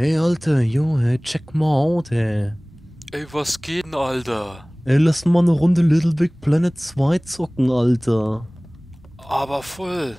Hey, Alter, jo, hey, check mal out, hey. Ey, was geht denn, Alter? Ey, lass mal eine Runde Little Big Planet 2 zocken, Alter. Aber voll.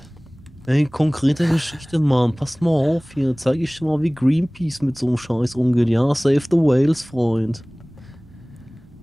Ey, konkrete Geschichte, Mann. Pass mal auf hier. Zeig ich dir mal, wie Greenpeace mit so einem Scheiß umgeht. Ja, save the whales, Freund.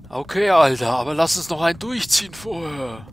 Okay, Alter, aber lass uns noch einen durchziehen vorher.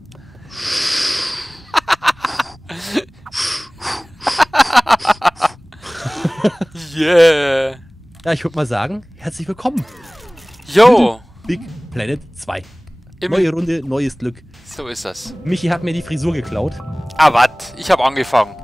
yeah. Ja, ich würde mal sagen, herzlich willkommen. Yo. Big Planet 2. Im- Neue Runde, neues Glück. So ist das. Michi hat mir die Frisur geklaut. Ah, wat? Ich habe angefangen.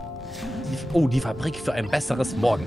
Oh, die Fabrik für ein besseres Morgen.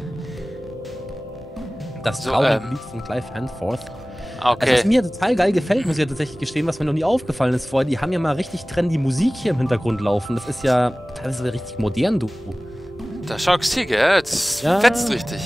Das So, traurige ähm, Lied von Clive Hanforth. Ah, Also, was Okay. mir total geil gefällt, muss ich ja tatsächlich gestehen, was mir noch nie aufgefallen ist vorher, die haben ja mal richtig trendy Musik hier im Hintergrund laufen. Das ist ja teilweise richtig modern, du. Da schaust du, gell? Jetzt Ja. fetzt richtig.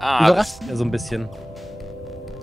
Ah, Überrascht ja so ein bisschen.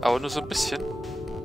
aber nur so ein bisschen.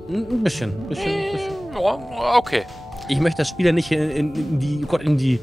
Ein bisschen, ein bisschen, ein bisschen. Ja, okay. Ich möchte das Spiel ja nicht in, in, die, oh Gott, in die,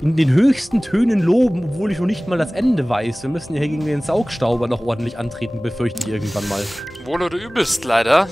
in den höchsten Tönen loben, obwohl ich noch nicht mal das Ende weiß. Wir müssen ja hier gegen den Saugstauber noch ordentlich antreten, befürchte ich irgendwann mal. Wohl oder übelst, leider.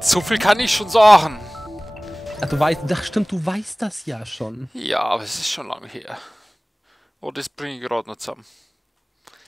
So viel kann ich schon sagen. Ach, du weißt, ach stimmt, du weißt das ja schon. Ja, aber es ist schon lange her. Oh, das bringe ich gerade noch zusammen.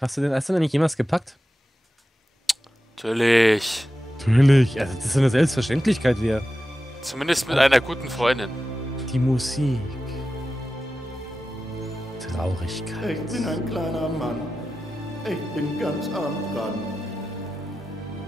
Hast du denn, hast du denn nicht jemals gepackt? Natürlich. Natürlich, also das ist eine Selbstverständlichkeit hier. Zumindest mit einer guten Freundin. Die Musik. Traurigkeit. Ich bin ein kleiner Mann. Ich bin ganz arm dran.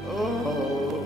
Oh.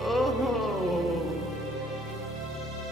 Oh.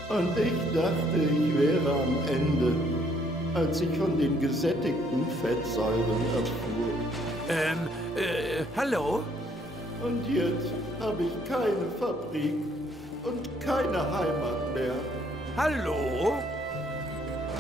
Und ich dachte, ich wäre am Ende, als ich von den gesättigten Fettsäuren erfuhr. Ähm, äh, hallo? Und jetzt habe ich keine Fabrik und keine Heimat mehr. Hallo?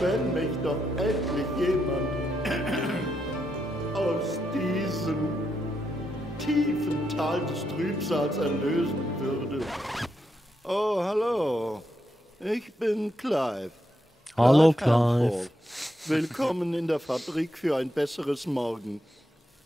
Wenn mich doch endlich jemand aus diesem tiefen Tal des Trübsals erlösen würde. Oh, hallo. Ich bin Clive. Hallo, Clive. Willkommen in der Fabrik für ein besseres Morgen,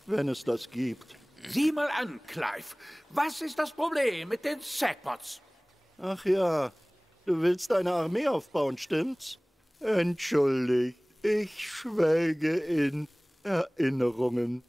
wenn es das gibt. Sieh mal an, Clive. Was ist das Problem mit den Sackbots? Ach ja, du willst eine Armee aufbauen, stimmt's? Entschuldigt, ich schwelge in Erinnerungen.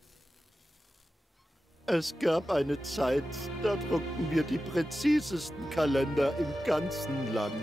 Es gab eine Zeit, da druckten wir die präzisesten Kalender im ganzen Land.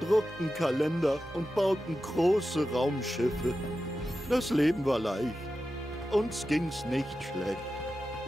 Druckten Kalender und bauten große Raumschiffe. Das Leben war leicht. Uns ging's nicht schlecht.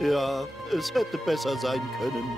Ja, es hätte besser sein können,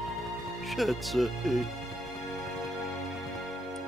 schätze ich.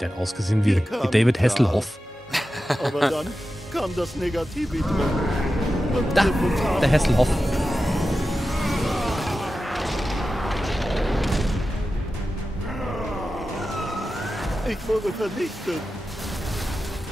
Der hat ausgesehen wie, wie David. Hasselhoff. Aber dann kam das Negativitrum und Da, der Hasselhoff. Ich wurde vernichtet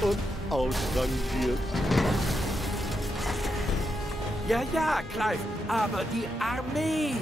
und ausrangiert. Ja, ja, Clive, aber die Armee.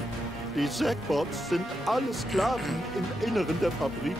Die Sackbots sind alle Sklaven im Inneren der Fabrik.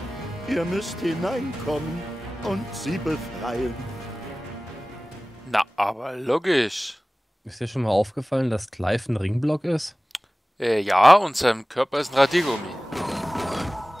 Ihr müsst hineinkommen und sie befreien. Na, aber logisch. Ist dir schon mal aufgefallen, dass Clive ein Ringblock ist? Äh, ja, und sein Körper ist ein Radiergummi.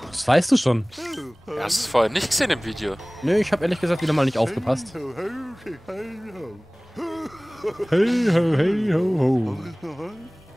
Das weißt du schon. Hast du es vorher nicht gesehen im Video? Nö, ich habe ehrlich gesagt wieder mal nicht aufgepasst. Ho, ho, ho, ho. Hey ho, hey ho, ho.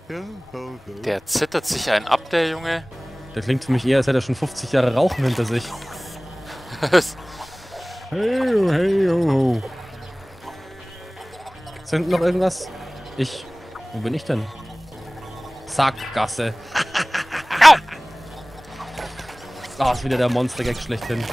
Ja, ho, ho. Der zittert sich einen ab, der Junge. Der klingt für mich eher, als hätte er schon 50 Jahre Rauchen hinter sich. Hey ho, hey ho, ho. Ist da hinten noch irgendwas? Ich. Wo bin ich denn? Sackgasse. Ah, ist wieder der Monster-Gag schlechthin.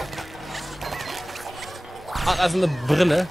Ah, da ist eine Brille.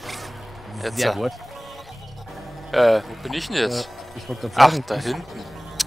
Jetzt, Sehr äh, gut. Äh, wo bin ich denn Äh, jetzt? ich wollte gerade Ach, da hinten.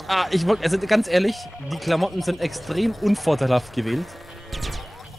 Ah, ich wollte, also ganz ehrlich, die Klamotten sind extrem unvorteilhaft gewählt.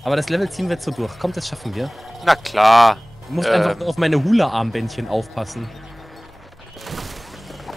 Aber das Level ziehen wir jetzt so durch. Kommt, das schaffen wir. Na klar. Du musst Ähm. einfach nur auf meine Hula-Armbändchen aufpassen.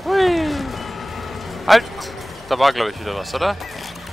Hui. Halt. Da war, glaube ich, wieder was, oder?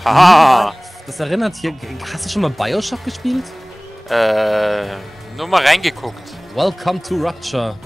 Haha. Das erinnert hier. Hast du schon mal Bioshock gespielt? Äh, nur mal reingeguckt. Welcome to Rupture.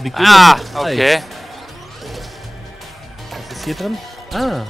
Begin Ah, okay. ist hier drin? Ah.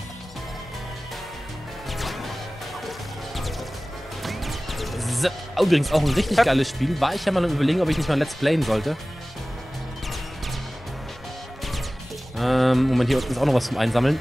So, oh, übrigens auch ein richtig geiles Spiel. War ich ja mal am überlegen, ob ich nicht mal Let's Playen sollte. Ähm, Moment, hier unten ist auch noch was zum Einsammeln.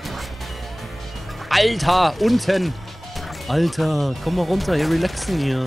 Alter, unten! Alter, komm mal runter, hier relaxen hier.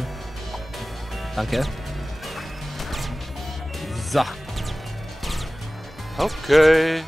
Danke. So. Okay.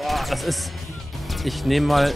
Boah, das ist... Ich nehme mal...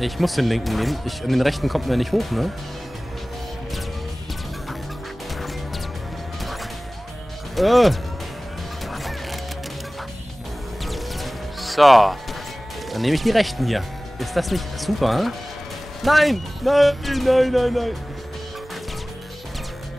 Ich muss den linken nehmen. Ich, an den rechten kommt man ja nicht hoch, ne? Äh, So. dann nehme ich die rechten hier. Ist das nicht super? Nein! Nein, nein, nein, nein!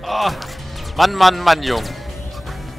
Ah, Mann, Mann, Mann, Jung.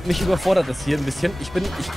mich überfordert das hier ein bisschen. Ich bin... Ich...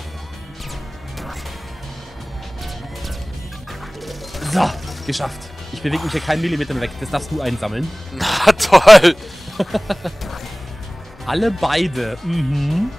So, geschafft. Ich bewege mich hier keinen Millimeter weg. Das darfst du einsammeln. Na toll. Alle beide. Mhm.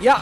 Ja.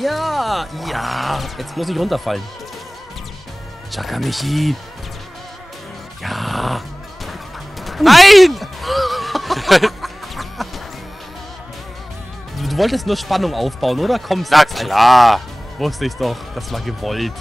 Ja. Ja. Jetzt muss ich runterfallen. Chaka Michi. Ja. Nein! Du, du wolltest nur Spannung aufbauen, oder? Komm, Na sag's einfach. klar. Wusste ich doch. Das war gewollt.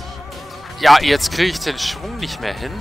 Ja, jetzt kriege ich den Schwung nicht mehr hin.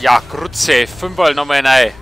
Ja, Grütze. Fünfmal nochmal rein.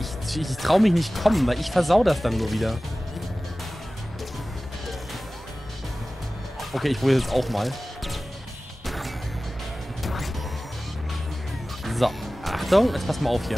Ich, ich, ich trau mich nicht kommen, weil ich versau das dann nur wieder. Okay, ich probiere jetzt auch mal. So, Achtung, jetzt pass mal auf hier.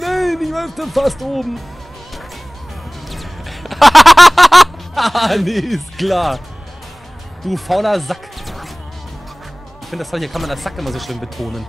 Nein, ich war fast oben. Ah, nee, ist klar. Du fauler Sack. Ich finde das toll, hier kann man das Sack immer so schön betonen.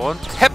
Und hepp.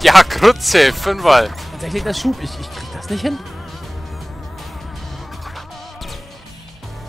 Ja, Grütze. Fünfmal. Tatsächlich der Schub. Ich, ich krieg das nicht hin.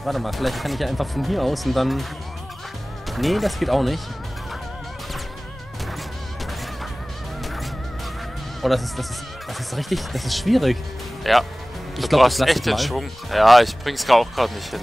Warte mal, vielleicht kann ich ja einfach von hier aus und dann... Nee, das geht auch nicht. Oh, das ist, das ist, das ist richtig, das ist schwierig. Ja. Ich Du glaub, brauchst das echt den. Schwung. Ja, ich bring's auch gerade nicht hin.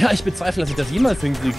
Ja, ich bezweifle, dass ich das jemals hinkriege.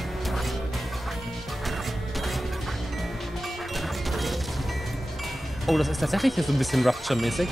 Oh, das ist tatsächlich hier so ein bisschen Rupture-mäßig.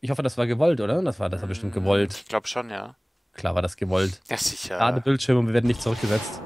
Ich hoffe, das war gewollt, oder? Das war, das war bestimmt gewollt. Ich glaube schon, ja. Klar war das gewollt. Ja, sicher. Gerade Bildschirme und wir werden nicht zurückgesetzt.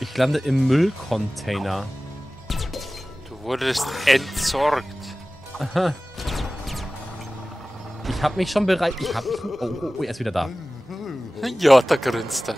Ich lande im Müllcontainer. Du wurdest entsorgt. Ich habe mich schon bereit. Ich hab. Oh, oh, oh, er ist wieder da. Ja, da grinst er.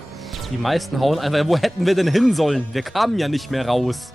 Die meisten hauen einfach. Wo hätten wir denn hin sollen? Wir kamen ja nicht mehr raus.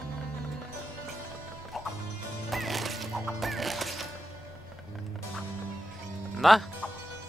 Na?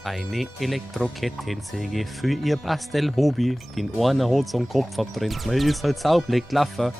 Eine Elektrokettensäge für ihr Bastelhobby. Den einer hat so einen Kopf verbrennt. Man ist halt saublick gelaufen.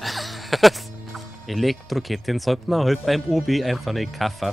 Elektroketten sollte man halt beim OB einfach nicht kaufen.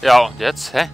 Ja, und jetzt? Hä?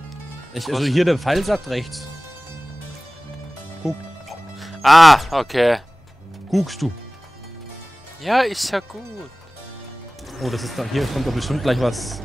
Ich, also hier der Pfeil sagt rechts. Guck, Ah, okay. guckst du. Ja, ist ja gut. Oh, das ist da. Hier kommt doch bestimmt gleich was.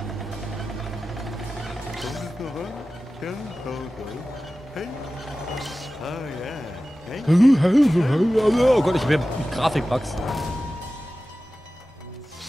Oh Gott, ich will Grafikbugs.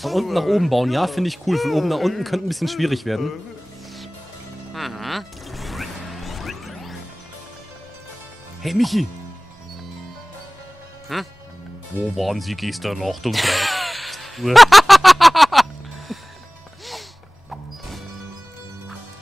Von unten nach oben bauen, ja, finde ich cool. Von oben nach unten könnte ein bisschen schwierig werden. Hey Michi! Hm? Wo waren Sie gestern Nacht um drei?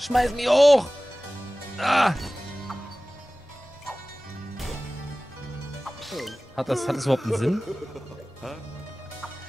Schmeiß mich hoch! Ah! Hat das, hat das überhaupt einen Sinn?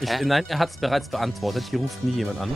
Ich, nein, er hat es bereits beantwortet. Hier ruft nie jemand an.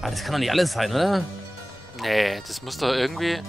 Aber das kann doch nicht alles sein, oder? Nee, das muss doch irgendwie...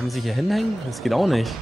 Kann sich hier hinhängen? Das geht auch nicht.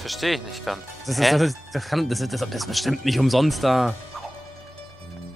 verstehe ich nicht ganz. Das ist, das ist, das kann, das ist, das ist bestimmt nicht umsonst da.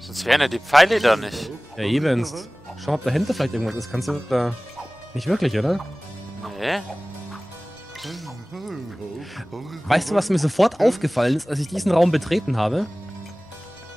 Sonst wären ja die Pfeile da nicht. Ja, ebenst. Schau, ob dahinter vielleicht irgendwas ist. Kannst du da... Nicht wirklich, oder? Nee. Weißt du, was mir sofort aufgefallen ist, als ich diesen Raum betreten habe?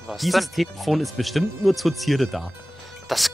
Was Dieses denn? Telefon ist bestimmt nur zur Zierde da.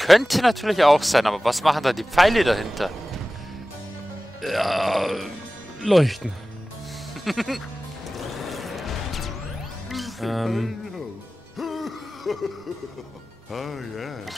Könnte natürlich auch sein, aber was machen da die Pfeile dahinter? Ja, leuchten. ähm,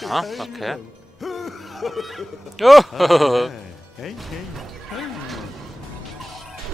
Ah, okay. Oh,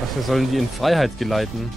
ach, wir sollen die in Freiheit geleiten.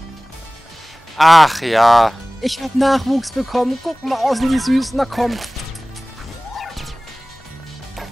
Ach ja. Ich hab Nachwuchs bekommen. Guck mal außen, wie süß. Na komm.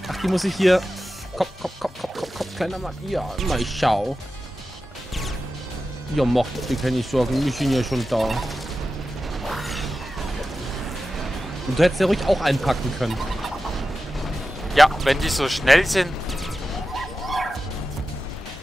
Ach, die muss ich hier... Komm, komm, komm, komm, komm, komm, kleiner Mann. Ja, mal schau. Ja, macht dir keine Sorgen. Wir sind ja schon da. Und du hättest ja ruhig auch einpacken können. Ja, wenn die so schnell sind.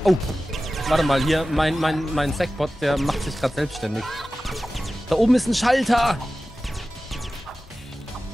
Oh, warte mal, hier, mein, mein, mein Sackbot, der macht sich gerade selbstständig. Da oben ist ein Schalter.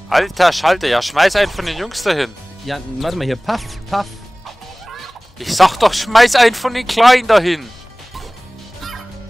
Alter Schalter, ja, schmeiß einen von den Jungs dahin. Ja, warte mal hier, Puff, Puff. Ich sag doch, schmeiß einen von den Kleinen dahin.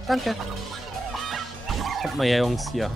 Danke. Kommt mal her, Jungs, hier.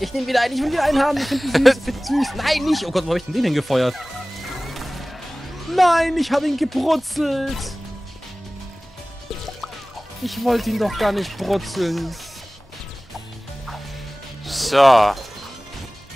Ich nehme wieder einen, ich will wieder einen haben. Ich finde süß, ich find süß. Nein, nicht. Oh Gott, wo habe ich denn den hingefeuert? Nein, ich habe ihn gebrutzelt. Ich wollte ihn doch gar nicht brutzeln. So.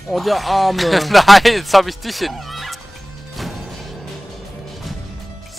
Oh, der Arme. Nein, jetzt habe ich dich hin.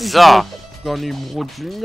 Ich So. Gar nicht brutzeln.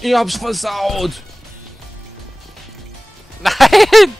Ich hab's versaut. Nein!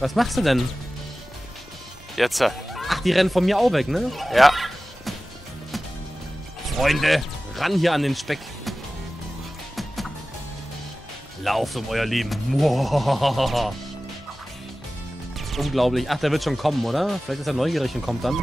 Was machst du denn? Jetzt. Ach, die rennen von mir auch weg, ne? Ja. Freunde, ran hier an den Speck. Lauft um euer Leben. Unglaublich. Ach, der wird schon kommen, oder? Vielleicht ist er neugierig und kommt dann.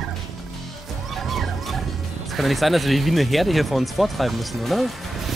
Das kann ja nicht sein, dass wir wie eine Herde hier vor uns vortreiben müssen, oder?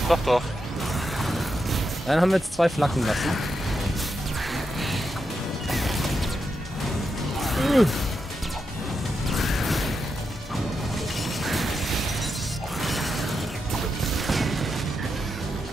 Doch, doch. Dann haben wir jetzt zwei Flaggen lassen.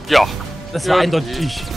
Ja. Das war Irgendwie. eindeutig ich.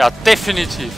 Ja, definitiv.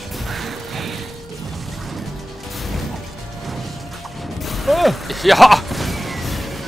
Oh, Ja.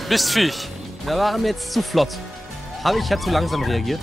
Mistviech. da waren wir jetzt zu flott. Habe ich ja zu langsam reagiert.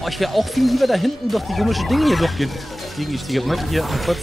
Oh, ich wäre auch viel lieber da hinten durch die komischen Dinge hier durchgestiegen. Ich stiege mal hier kurz.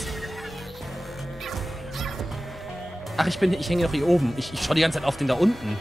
Ach, ich bin hier, ich hänge doch hier oben. Ich, ich schaue die ganze Zeit auf den da unten.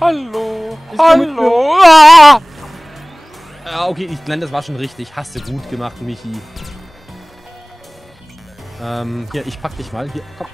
Hallo. Mit Hallo. Ah! Ah, okay, ich, nein, das war schon richtig. Hast du gut gemacht, Michi. Ähm, hier, ich pack dich mal. Hier, komm.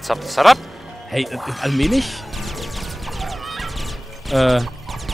Zap, zarab. Hey, äh, allmählich? Äh,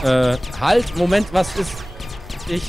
äh, halt, Moment, was ist... Ich...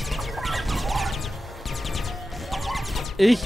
Ich...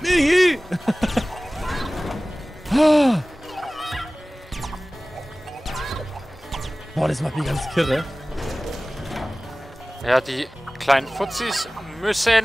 Michi! Ah. Boah, das macht mich ganz kirre. Ja, die kleinen Fuzzis müssen.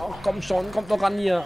Oh, komm schon, komm doch ran hier.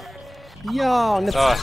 Ja, und jetzt... Da,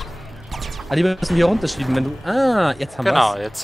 Ah, die müssen wir runterschieben, wenn du... Ah, jetzt haben genau, wir's. jetzt.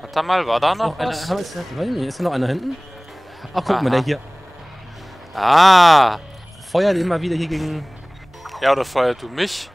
Warte mal, war da noch einer, was? wir, ist, nicht, ist da noch einer hinten? Ach, guck mal, Aha. der hier Ah. feuert immer wieder hier gegen... Ja, oder feuert du mich?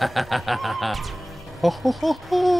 Ho, ho, ho, ho.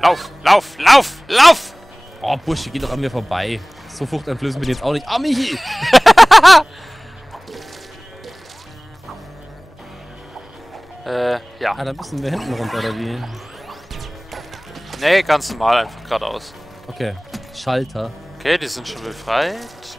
Lauf, lauf, lauf, lauf! Oh, Bursche, geh doch an mir vorbei. So furchteinflößend bin ich jetzt auch nicht. Ah, Michi! Äh, ja. Ah, da müssen wir hinten runter, oder wie? Nee, ganz normal, einfach geradeaus. Okay. Schalter. Okay, die sind schon befreit.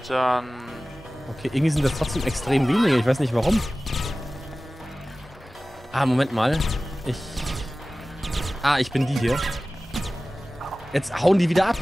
Dann. Okay, irgendwie sind das trotzdem extrem wenige. Ich weiß nicht warum. Ah, Moment mal. Ich... Ah, ich bin die hier. Jetzt hauen die wieder ab.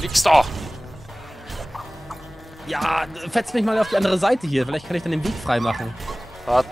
Nix da! Ja, fetz mich mal auf die andere Seite hier. Vielleicht kann ich dann den Weg frei machen. Wart.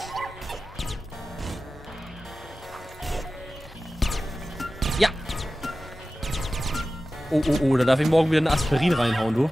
Ja. Oh, oh, oh, da darf ich morgen wieder eine Aspirin reinhauen, du.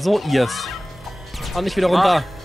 So, ihrs. Und nicht wieder runter. Jetzt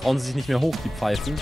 trauen sie sich nicht mehr hoch, die Pfeifen.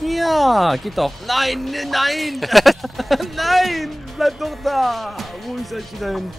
Ja, geht doch. Nein, nein, nein, bleib doch da. Wo ist euch wieder hin?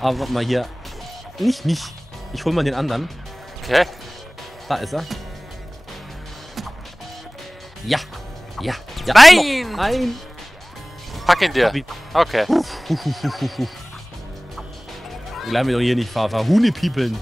Aber warte mal hier. Nicht mich. Ich hol mal den anderen. Okay. Da ist er. Ja. Ja. ja. Nein! Noch. Nein. Pack ihn dir. Okay. Wir bleiben doch hier nicht ver verhunepiepeln.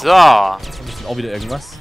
So. Da bestimmt auch wieder irgendwas.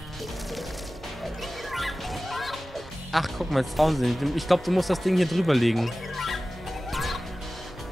Ach, guck mal, jetzt trauen sie nicht. Ich glaube, du musst das Ding hier drüber legen.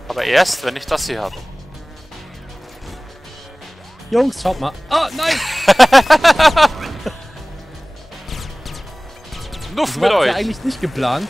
Aber erst, wenn ich das hier habe. Jungs, schaut mal. Ah, nein! Nuff Das mit war ja euch. eigentlich nicht geplant.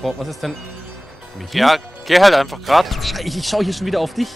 Boah, was ist denn? Michi? Ja, geh halt einfach grad. Ich, ich schaue hier schon wieder auf dich.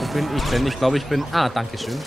Wo bin ich denn? Ich glaube, ich bin... Ah, danke schön.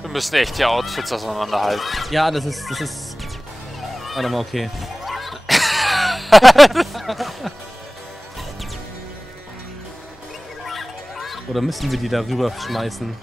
Wir müssen echt die Outfits auseinanderhalten. Ja, das ist... Das ist... Warte mal, okay. Oder müssen wir die da rüber schmeißen?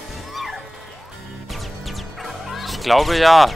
Ich glaube ja.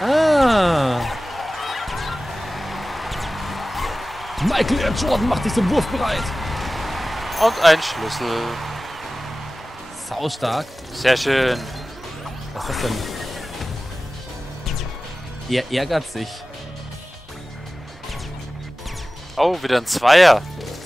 Ah! Michael Air Jordan macht dich zum Wurf bereit. Und ein Schlüssel. Sau stark. Sehr schön. Was ist das denn? Er ärgert sich. Oh, wieder ein Zweier.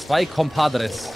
Zwei Compadres.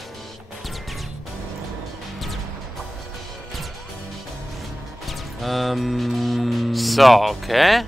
Ähm. So, okay.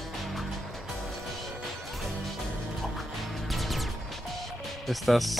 Ist das.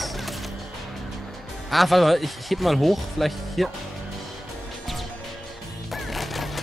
Ah, warte mal, ich, ich heb mal hoch. Vielleicht hier.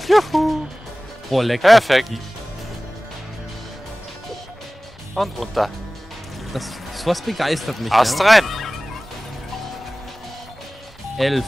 Juhu. Boah, lecker. Perfekt. Und runter. Das, sowas begeistert mich. Ast Ja. rein. Elf.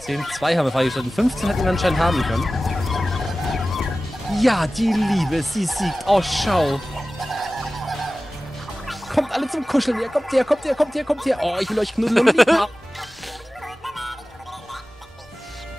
10, 2 haben wir freigeschaltet. 15 hätten wir anscheinend haben können. Ja, die Liebe, sie siegt. Oh, schau. Kommt alle zum Kuscheln. Ja, kommt her, kommt her, kommt her, kommt her. Oh, ich will euch knuddeln und.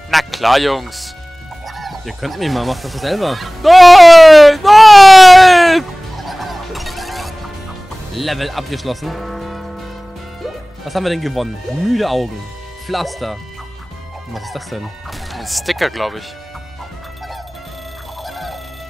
Na klar, Jungs. Ihr könnt mich mal, macht das doch selber. Nein! Nein! Level abgeschlossen. Was haben wir denn gewonnen? Müde Augen. Pflaster. Und Was ist das denn? Ein Sticker, glaube ich.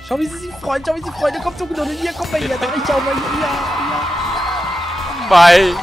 Schau, wie sie sich freuen, schau, wie sie sich freuen. Da kommt so Knuddeln. Hier, kommt mal hier. Da, ich schau mal hier. Ja, Mai.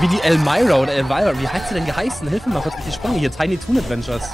Wie die Elmira oder Elvira. Wie heißt sie denn geheißen? Hilf mir mal kurz auf die Sprünge hier. Tiny Toon Adventures.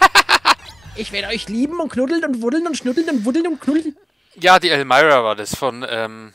ich werde euch lieben und knuddeln und wuddeln und schnuddeln und wuddeln und knuddeln. Ja, die Elmira war das von ähm,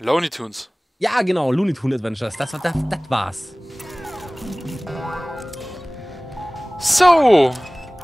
Looney Tunes. Ja, genau. Looney Toon Adventures. Das, war- das, das war's. So.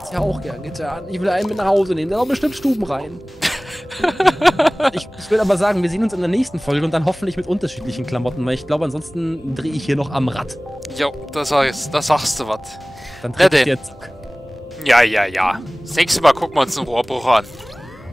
Ist ja auch gern getan. Ich will einen mit nach Hause nehmen. Da auch bestimmt Stuben rein. ich, ich will aber sagen, wir sehen uns in der nächsten Folge und dann hoffentlich mit unterschiedlichen Klamotten, weil ich glaube, ansonsten drehe ich hier noch am Rad. Jo, das, sagst, das sagst du was. Dann trete ich jetzt. Ja, ja, ja. Das nächste Mal gucken wir uns einen Rohrbruch an.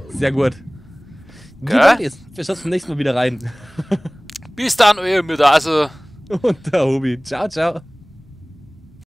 Sehr gut. Gut, jetzt wir schauen zum nächsten Mal wieder rein. Bis dann, euer Mütter. Also. Und der Hobi. Ciao, ciao.